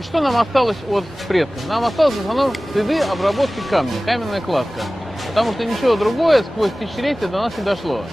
И что нам осталось от предков? Нам осталось в основном следы обработки камня, каменная кладка. Потому что ничего другое сквозь тысячелетия до нас не дошло.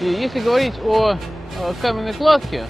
И если говорить о э, каменной кладке,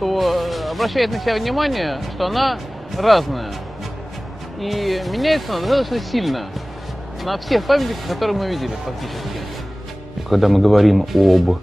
то э, обращает на себя внимание, что она разная. И меняется она достаточно сильно на всех памятниках, которые мы видели фактически. Когда мы говорим об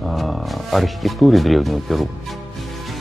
э, архитектуре древнего Перу,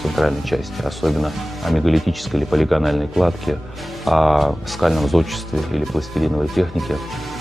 центральной части, особенно о мегалитической или полигональной кладке, о скальном зодчестве или пластилиновой технике,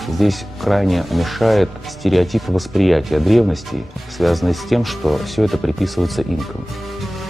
здесь крайне мешает стереотип восприятия древности, связанный с тем, что все это приписывается инкам.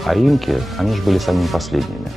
А инки, они же были самыми последними.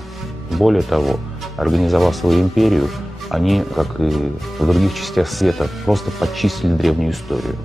Более того, организовав свою империю, они, как и в других частях света, просто подчистили древнюю историю.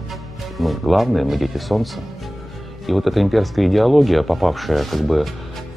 Мы главные, мы дети Солнца. И вот эта имперская идеология, попавшая как бы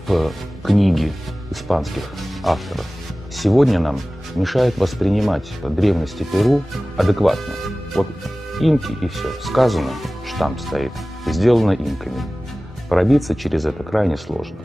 в книги испанских авторов, сегодня нам мешает воспринимать древности Перу адекватно. Вот инки и все. Сказано, штамп стоит, сделано инками. Пробиться через это крайне сложно.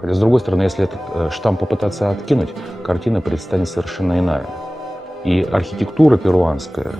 Хотя, с другой стороны, если этот э, штамп попытаться откинуть, картина предстанет совершенно иная. И архитектура перуанская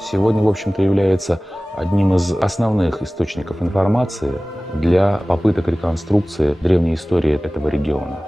сегодня, в общем-то, является одним из основных источников информации для попыток реконструкции древней истории этого региона.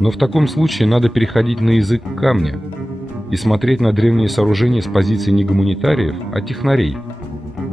Но в таком случае надо переходить на язык камня и смотреть на древние сооружения с позиции не гуманитариев, а технарей.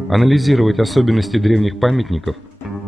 Анализировать особенности древних памятников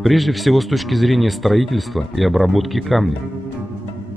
прежде всего с точки зрения строительства и обработки камня.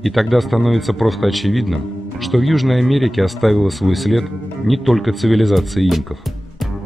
И тогда становится просто очевидным, что в Южной Америке оставила свой след не только цивилизация инков.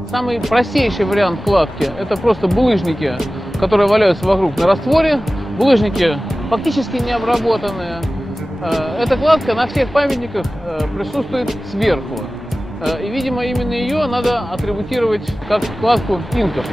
Самый простейший вариант кладки – это просто булыжники, которые валяются вокруг на растворе. Булыжники фактически не обработанные. Э, эта кладка на всех памятниках э, присутствует сверху. Э, и, видимо, именно ее надо атрибутировать как кладку инков.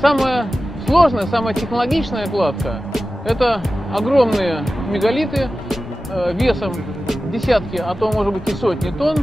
Самая сложная, самая технологичная кладка – это огромные мегалиты весом десятки, а то, может быть, и сотни тонн.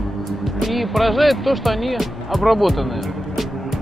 И поражает то, что они обработаны.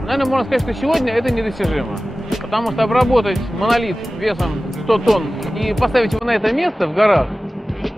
Наверное, можно сказать, что сегодня это недостижимо. Потому что обработать монолит весом 100 тонн и поставить его на это место в горах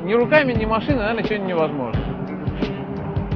ни руками, ни машиной, наверное, сегодня невозможно.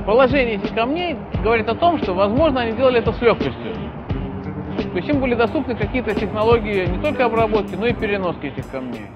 Положение этих камней говорит о том, что, возможно, они делали это с легкостью. То есть им были доступны какие-то технологии не только обработки, но и переноски этих камней.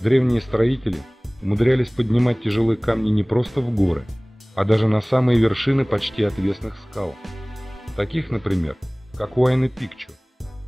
Древние строители умудрялись поднимать тяжелые камни не просто в горы, а даже на самые вершины почти отвесных скал. Таких, например, как Уайна-Пикчу,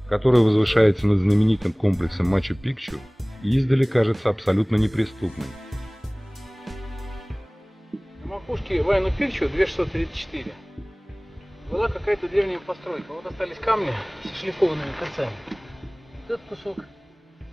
который возвышается над знаменитым комплексом Мачу-Пикчу и издали кажется абсолютно неприступным. На макушке Уайна-Пикчу 2634 была какая-то древняя постройка. Вот остались камни с шлифованными концами. Этот кусок,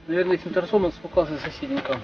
наверное, этим торцом он спускался соседним камнем.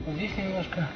Вот здесь немножко.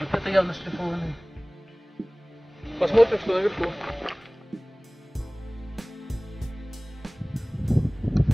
Вот это явно шлифованный. Посмотрим, что наверху.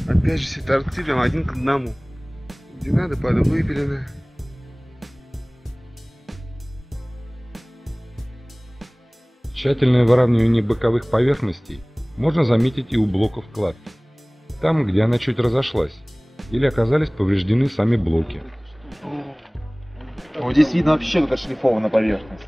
Опять же все торцы прям один к одному. Где надо, подвыпилены. Тщательное выравнивание боковых поверхностей можно заметить и у блоков кладки. Там, где она чуть разошлась, или оказались повреждены сами блоки. Вот здесь видно вообще, как отшлифована поверхность.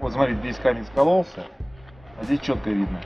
Вот смотрите, здесь камень скололся, а здесь четко видно.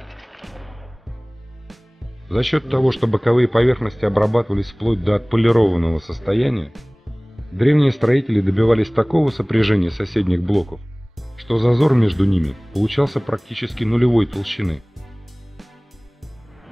За счет того, что боковые поверхности обрабатывались вплоть до отполированного состояния, древние строители добивались такого сопряжения соседних блоков, что зазор между ними получался практически нулевой толщины.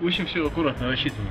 Очень все аккуратно рассчитано.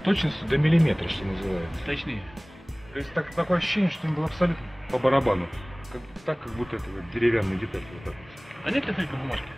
С точностью до миллиметра, что называется. Точнее. То есть так, такое ощущение, что им было абсолютно по барабану. Как, так, как будто это вот деревянная деталь. Вот так. А нет ли бумажки?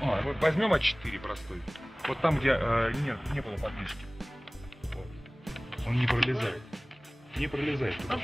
А, вот возьмем А4 простой. Вот там, где э, нет, не было подвижки. Вот. Он не пролезает. Не пролезает. туда.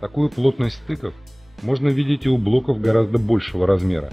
Такую плотность стыков можно видеть и у блоков гораздо большего размера.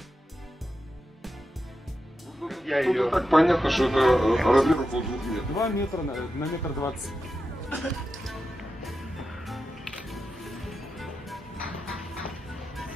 Я Тут так понятно, что это э, размер около двух метров. 2 метра на, на метр двадцать.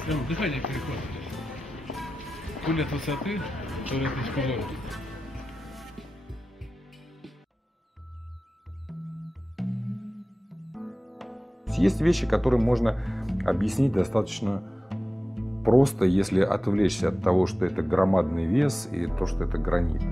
Прям дыхание перехватывает. Пуля от высоты Есть вещи, которые можно объяснить достаточно просто, если отвлечься от того, что это громадный вес и то, что это гранит.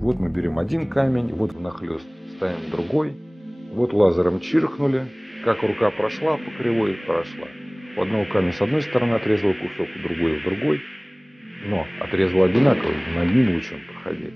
Вот мы берем один камень, вот внахлест ставим другой, вот лазером чиркнули, как рука прошла по кривой, прошла. У одного камня с одной стороны отрезал кусок, у другой с другой, но отрезал одинаково, над ним лучше он проходил.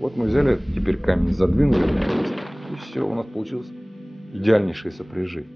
Вот мы взяли, теперь камень задвинули на и все, у нас получилось идеальнейшее сопряжение.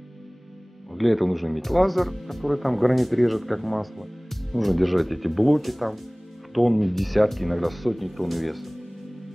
Для этого нужно иметь лазер, который там гранит режет как масло. Нужно держать эти блоки там в тонны, десятки, иногда сотни тонн веса.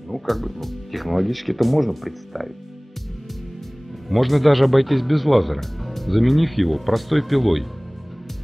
Ну, как бы, ну, технологически это можно представить. Можно даже обойтись без лазера, заменив его простой пилой.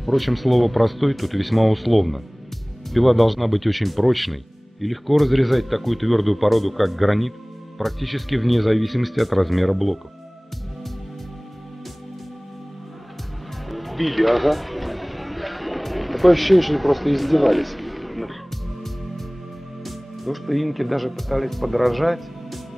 Впрочем, слово «простой» тут весьма условно. Пила должна быть очень прочной и легко разрезать такую твердую породу, как гранит, практически вне зависимости от размера блоков. Били, ага. Такое ощущение, что они просто издевались. То, что инки даже пытались подражать,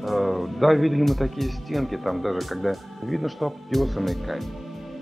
э, да, видели мы такие стенки, там даже когда видно, что обтесанный камень,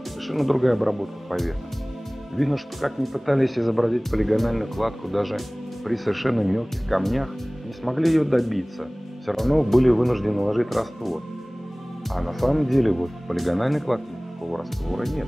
совершенно другая обработка поверхности. Видно, что как ни пытались изобразить полигональную кладку даже при совершенно мелких камнях, не смогли ее добиться. Все равно были вынуждены ложить раствор. А на самом деле вот в полигональной кладке никакого раствора нет.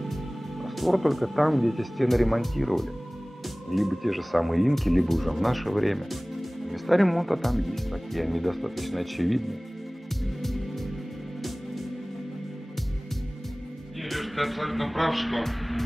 Раствор только там, где эти стены ремонтировали. Либо те же самые инки, либо уже в наше время. Места ремонта там есть такие, они достаточно очевидны. Не, Леш, ты абсолютно прав, что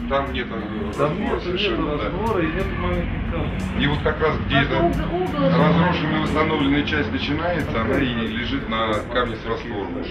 там нет э, нет, совершенно. нет да. раствора и нет маленьких камней. И вот как раз где эта разрушенная восстановленная часть начинается, она и лежит на камне с раствором.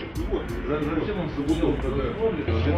Зачем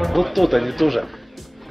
он Вот тут они тоже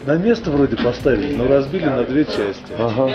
на место вроде поставили, но разбили на две части. Ага.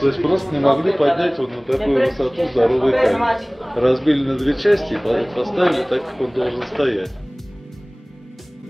То есть просто не могли поднять вот на такую высоту здоровый камень. Разбили на две части и по- поставили так, как он должен стоять.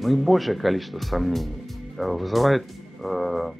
Наибольшее количество сомнений э, вызывает э,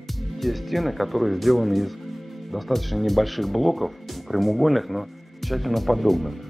те стены, которые сделаны из достаточно небольших блоков, прямоугольных, но тщательно подогнанных.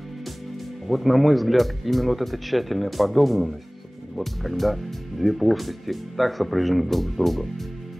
Вот на мой взгляд, именно вот эта тщательная подогнанность, вот когда две плоскости так сопряжены друг с другом,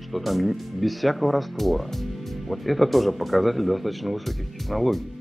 что там без всякого раствора, вот это тоже показатель достаточно высоких технологий.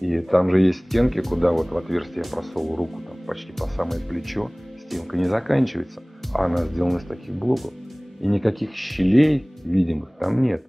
И там же есть стенки, куда вот в отверстие я просовываю руку там, почти по самое плечо, стенка не заканчивается, а она сделана из таких блоков. И никаких щелей видимых там нет.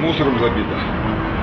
Мусором забито.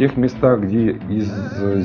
Тех местах, где из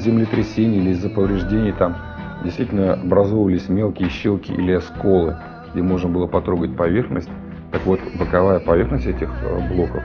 землетрясений или из-за повреждений там действительно образовывались мелкие щелки или осколы, где можно было потрогать поверхность, так вот боковая поверхность этих э, блоков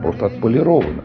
просто отполирована.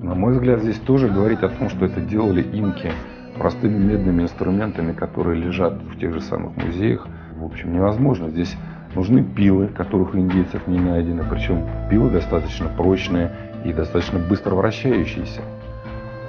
На мой взгляд, здесь тоже говорить о том, что это делали инки простыми медными инструментами, которые лежат в тех же самых музеях, в общем, невозможно. Здесь нужны пилы, которых у индейцев не найдено, причем пилы достаточно прочные и достаточно быстро вращающиеся.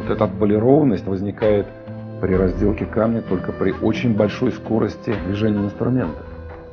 Вот эта отполированность возникает при разделке камня только при очень большой скорости движения инструмента.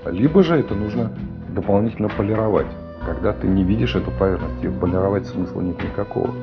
Либо же это нужно дополнительно полировать. Когда ты не видишь эту поверхность, ее полировать смысла нет никакого.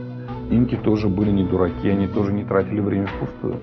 Инки тоже были не дураки, они тоже не тратили время впустую.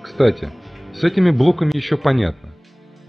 Кстати, с этими блоками еще понятно.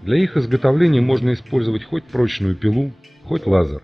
Для их изготовления можно использовать хоть прочную пилу, хоть лазер.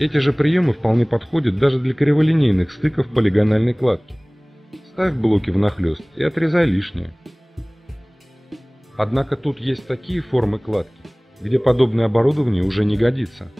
Эти же приемы вполне подходят даже для криволинейных стыков полигональной кладки. Ставь блоки внахлёст и отрезай лишнее. Однако тут есть такие формы кладки, где подобное оборудование уже не годится.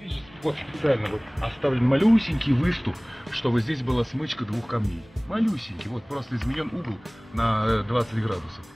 Видишь, вот специально вот оставлен малюсенький выступ, чтобы здесь была смычка двух камней. Малюсенький, вот просто изменен угол на э, 20 градусов.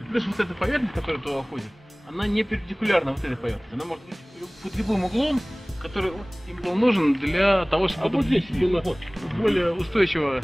И плюс вот эта поверхность, которая туда уходит, она не перпендикулярна вот этой поверхности. Она может быть под любым углом, который вот им был нужен для того, чтобы А вот здесь было вот, более устойчиво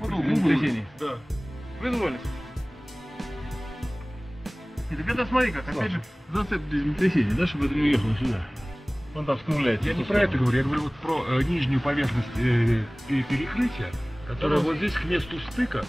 вот землетрясению. Да. Произвольность. И так это смотри как, опять же, зацеп для землетрясения, да, чтобы это не уехало сюда. Он там вставляется. Я не про это говорю, я говорю вот про э, нижнюю поверхность э, пе- перекрытия, которая вот здесь к месту стыка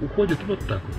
уходит вот так вот.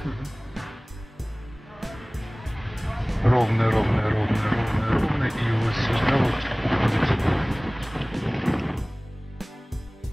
Ровная, ровная, ровная, ровная, ровная, и вот сюда вот.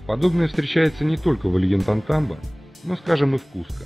Подобное встречается не только в Ильентантамбо, но, скажем, и в Куско.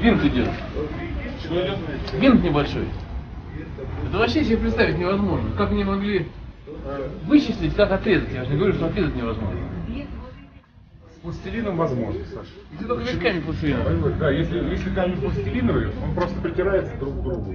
Винт идет. Винт небольшой. Это вообще себе представить невозможно. Как они могли вычислить, как отрезать? Я же не говорю, что отрезать невозможно. Пластилином возможно, Саша. Ты только витками пластилина. Да, если, если камень пластилиновый, он просто притирается друг к другу.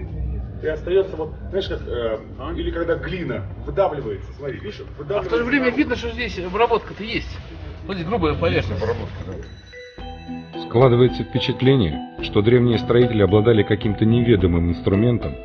И остается вот, знаешь, как, э, или когда глина выдавливается, смотри, видишь, А в выдавливается. то же время видно, что здесь обработка-то есть. Вот здесь грубая поверхность. Обработка, да. Складывается впечатление, что древние строители обладали каким-то неведомым инструментом,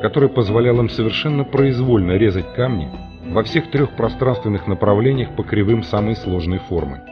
который позволял им совершенно произвольно резать камни во всех трех пространственных направлениях по кривым самой сложной формы.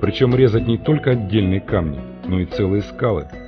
Причем резать не только отдельные камни, но и целые скалы –